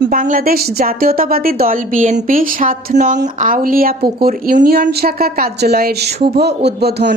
বাংলাদেশ জাতীয়তাবাদী দল বিএনপি সাত নং আউলিয়া পুকুর ইউনিয়ন শাখা কার্যালয়ের শুভ উদ্বোধন।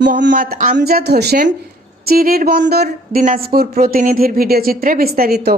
মোহাম্মদ আমজাদ হোসেন, চিরির বন্দর, দিনাজপুর প্রতিনিধির ভিডিওচিত্রে বিস্তারিত।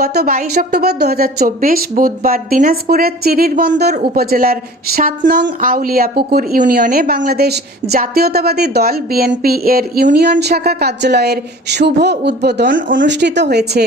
গত বাইশ অক্টোবর দু হাজার চব্বিশ বুধবার দিনাজপুরের চিরির বন্দর উপজেলার সাত নং আউলিয়া পুকুর ইউনিয়নে বাংলাদেশ জাতীয়তাবাদী দল বিএনপি এর ইউনিয়ন শাখা কার্যালয়ের শুভ উদ্বোধন অনুষ্ঠিত হয়েছে।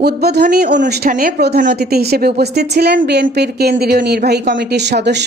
উদ্বোধনী অনুষ্ঠানে প্রধান অতিথি হিসেবে উপস্থিত ছিলেন বিএনপির কেন্দ্রীয় নির্বাহী কমিটির সদস্য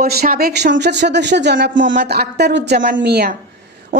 ও সাবেক সংসদ সদস্য জনাব মোহাম্মদ আক্তারুজ্জামান মিয়া।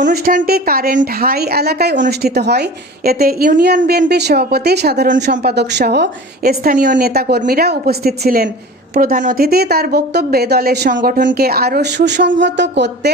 অনুষ্ঠানটি কারেন্ট হাই এলাকায় অনুষ্ঠিত হয়। এতে ইউনিয়ন বিএনপির সভাপতি, সাধারণ সম্পাদক সহ স্থানীয় নেতাকর্মীরা উপস্থিত ছিলেন। প্রধান অতিথি তার বক্তব্যে দলের সংগঠনকে আরও সুসংহত করতে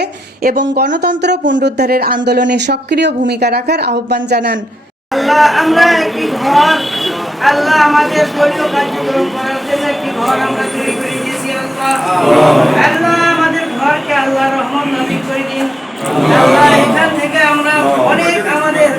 এবং গণতন্ত্র পুনরুদ্ধারের আন্দোলনে সক্রিয় ভূমিকা রাখার আহ্বান জানান। আল্লাহ, আমরা একটি ঘর। আল্লাহ আমাদের দলীয় কার্যক্রম করার জন্য একটি ঘর আমরা তৈরি করে দিয়েছি, আল্লাহ। আল্লাহ আমাদের ঘরকে আল্লাহ রহমান করে দিন। আল্লাহ, এখান থেকে আমরা অনেক আমাদের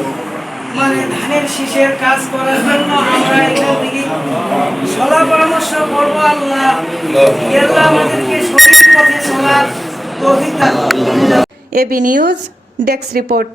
মানে ধানের শীষের কাজ করার জন্য আমরা এখান থেকে সলা পরামর্শ করব, আল্লাহ। আল্লাহ আমাদেরকে সঠিক পথে এবি নিউজ, ডেস্ক রিপোর্ট।